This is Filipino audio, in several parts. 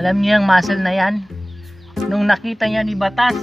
Alam niyo yung muscle na yan? Nung nakita niya ni Batas,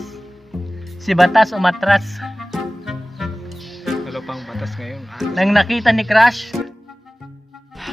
si Batas umatras. Wala pang batas ngayon. Nang nakita ni Crush,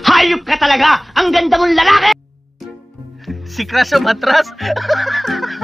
Hayop ka talaga! Ang ganda mong lalaki! si Crush umatras.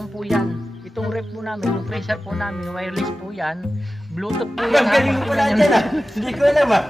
kuan po yan. Itong rep po namin, yung pressure po namin, wireless po yan. Bluetooth po yan. Ang galing mo dyan ah. Hindi ko alam ah.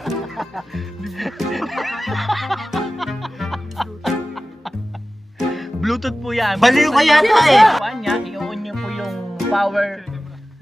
Bluetooth po yan. Baliw ka yata eh. Kuan niya, i-on niyo po yung power,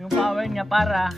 yung power niya para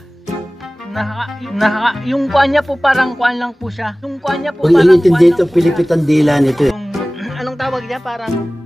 naka, naka, yung kuan niya po parang kuan lang po siya. Yung kuan niya po Kung parang kuan lang po pilipit siya. ang dila nito eh. Yung, anong tawag niya? Parang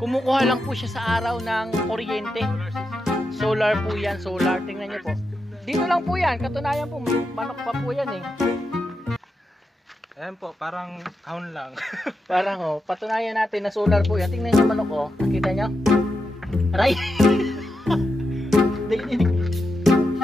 kumukuha lang po siya sa araw ng kuryente. Solar po yan, solar. Tingnan niyo po. Dito lang po yan. Katunayan po, manok pa po yan eh. Ayan po, parang kahon lang. Parang oh, patunayan natin na solar po yan. Tingnan niyo manok oh. Nakita niyo? Aray!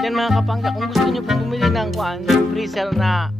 Yan mga kapangga, kung gusto niyo po bumili ng kuan, freezer na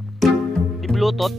di Bluetooth,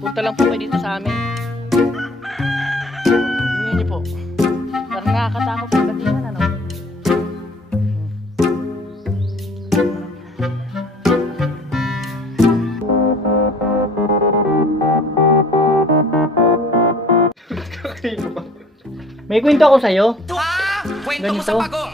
punta lang po kayo dito sa amin. Kwento ako sa'yo. Kwento mo Ganito? sa pagong!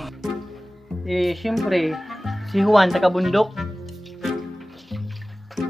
Eh, syempre, si Juan, taga-bundok.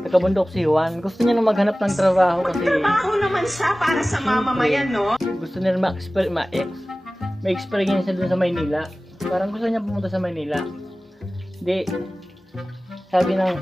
Taga-bundok si Juan. Gusto niya na maghanap ng trabaho kasi Trabaho naman siya para sa mamamayan, no? gusto niya na ma-exper- ma-ex. May experience siya dun sa Maynila. Parang gusto niya pumunta sa Maynila. Di, sabi ng,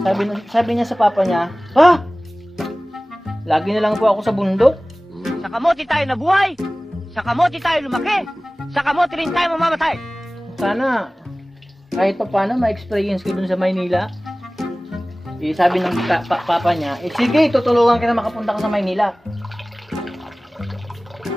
sabi, ng, sabi niya sa papa niya, Ha? Lagi na lang po ako sa bundok. Sa kamote tayo nabuhay! Sa kamote tayo lumaki! Sa kamote rin tayo mamamatay! sana kahit pa paano ma-experience ko dun sa Maynila. Eh, sabi ng ta- pa- papa niya, eh sige, tutulungan kita makapunta ka sa Maynila.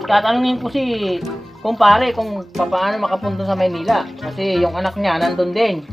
Tatanungin ko si kumpare kung paano makapunta sa Maynila. Kasi yung anak niya nandun din.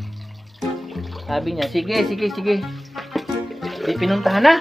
Sabi niya, sige, sige, sige. Di pinuntahan na.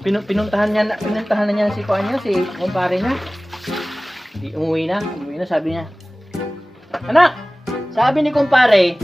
Pinu- pinuntahan niya na, pinuntahan na niya si kuan niya, si kumpare niya. Di umuwi na, umuwi na, sabi niya, Anak, sabi ni kumpare,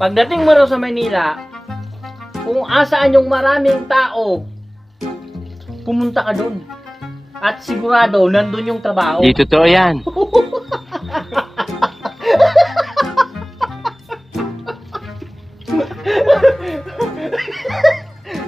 pagdating mo raw sa Maynila, kung asaan yung maraming tao, pumunta ka doon. At sigurado, nandun yung trabaho. Di totoo yan.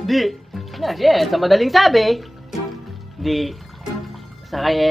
Di, na siya, sa madaling sabi, di, sa kaya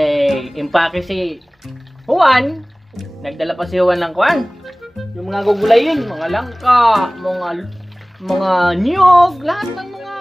impake si Juan, nagdala pa si Juan ng kwan. Yung mga gugulayin, mga langka, mga mga niyog, lahat ng mga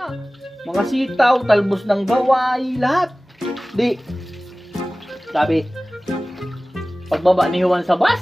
mga sitaw, talbos ng gaway, lahat. Di, sabi, pagbaba ni Juan sa bus,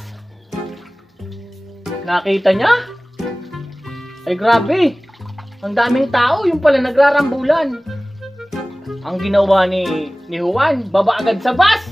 nakita niya, ay grabe, ang daming tao, yung pala nagrarambulan. Ang ginawa ni ni Juan, baba agad sa bus.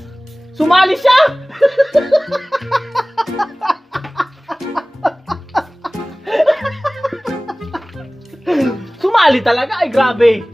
Sumali siya. Sumali talaga, ay grabe.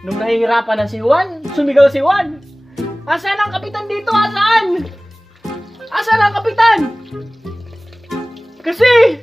Nung nahihirapan na si Juan, sumigaw si Juan. Asan ang kapitan dito? Asan? Asan ang kapitan? Kasi,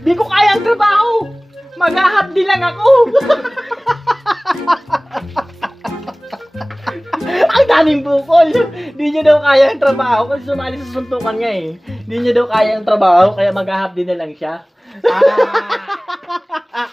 di ko kaya ang trabaho. Maghahapdi lang ako. daming bukol. Hindi niya daw kaya ang trabaho. Kasi sumali sa suntukan niya eh. Hindi niya daw kaya ang trabaho, kaya maghahap din na lang siya. Ah.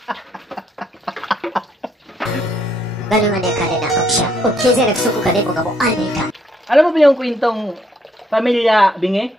Ganumane kare na opsya. O kezerak suku ka neko mo ani ka. Alam mo ba yung kwentong pamilya bingi?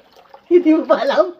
Hindi mo pa alam?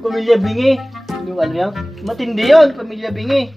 pamilya bingi. Yung ano yan? Matindi yun, pamilya bingi.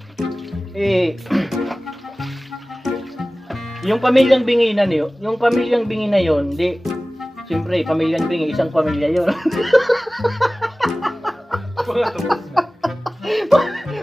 Eh, yung pamilyang bingi na niyo, yung pamilyang bingi na yon, di, Siyempre, pamilyang bingi, isang pamilya na.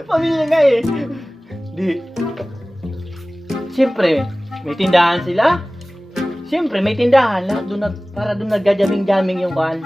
pamilya nga eh. Di. Siyempre, may tindahan sila. Siyempre, may tindahan. Lahat doon para doon nagjajaming-jaming yung kan.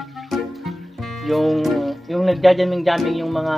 Yung, yung nagjajaming-jaming yung mga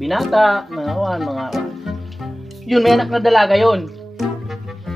binata, mga kan, mga Yun, may anak na dalaga yun.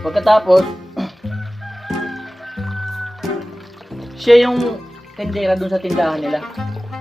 Pagkatapos, siya yung tendera doon sa tindahan nila.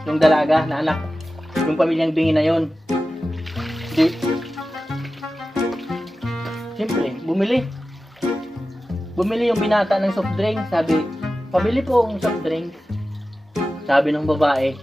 Yung dalaga na anak. Yung pamilyang bingi na yun. Di. Siyempre, bumili. Bumili yung binata ng soft drink. Sabi, pabili po ng soft drink. Sabi ng babae,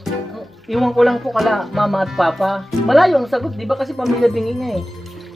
iwan ko lang po kala mama at papa. Malayo ang sagot, di ba kasi pamilya bingi nga eh.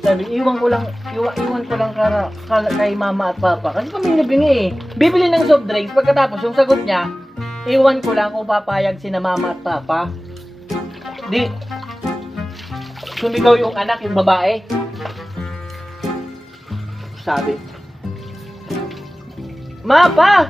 Sabi, iwan ko lang, iwan, iwan ko lang kala, kala, kay mama at papa. Kasi pamilya bingi eh. Bibili ng soft drinks, pagkatapos yung sagot niya, iwan ko lang kung papayag si na mama at papa. Di, sumigaw yung anak, yung babae. Sabi, Ma, pa!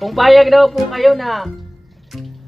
Kung payag daw po kayo na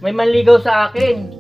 may manligaw sa akin.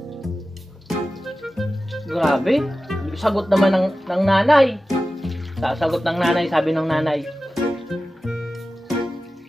Grabe. Sagot naman ng, ng nanay. Sasagot ng nanay, sabi ng nanay.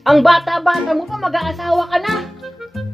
Ang bata-bata mo pa, mag-aasawa ka na.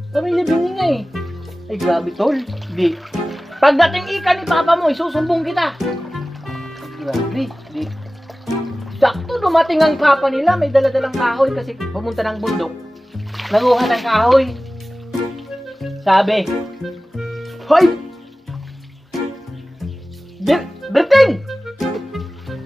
Pamilya bingi nga eh. Ay, grabe tol. Di. Pagdating ika ni papa mo, isusumbong kita. Grabe. Di. Sakto dumating ang papa nila, may daladalang kahoy kasi pumunta ng bundok. Nanguha ng kahoy. Sabi, Hoy! Bir Berting!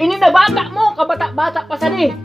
Ini na bata mo, kabata-bata pa sa ni.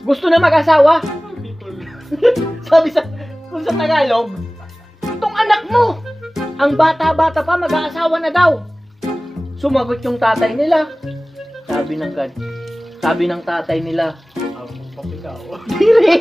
Gusto na mag-asawa. Sabi sa, kung sa Tagalog, itong anak mo, ang bata-bata pa mag-aasawa na daw. Sumagot yung tatay nila. Sabi ng kad, sabi ng tatay nila, Diri!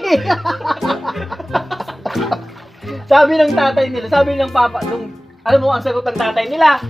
sabi ng tatay nila, sabi ng papa, nung, alam mo ang sagot ng tatay nila,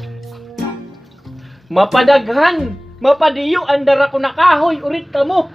Mapadaghan, mapadiyo, andara ko na kahoy, urit ka mo.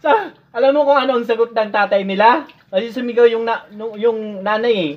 Sa, alam mo kung ano ang sagot ng tatay nila? Kasi sumigaw yung, na, yung nanay eh.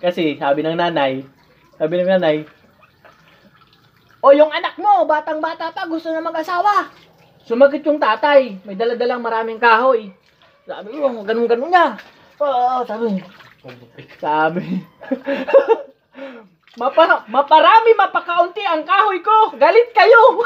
Kasi sabi ng nanay, sabi ng nanay, O yung anak mo, batang bata pa, gusto na mag-asawa. Sumagot yung tatay, may daladalang maraming kahoy. Sabi ko, ganun-ganun niya. Oo, sabi. Sabi. Mapa, maparami, mapakaunti ang kahoy ko. Galit kayo.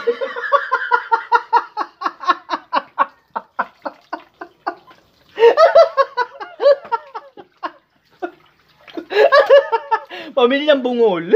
Pamilyang bungol.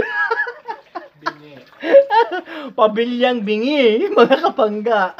Bingi. Pamilyang bingi, mga kapangga.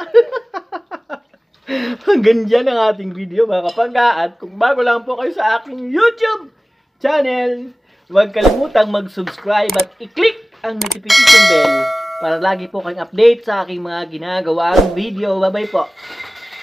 Hanggang dyan ang ating video mga kapangga at kung bago lang po kayo sa aking YouTube channel, huwag kalimutang mag-subscribe at i-click ang notification bell para lagi po kayong update sa aking mga ginagawang video. Bye-bye po.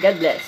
God bless.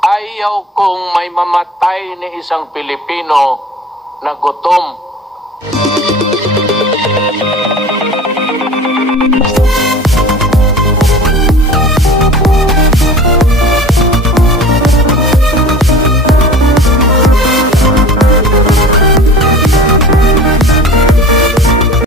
Ayaw kong may mamatay na isang Pilipino na gutom.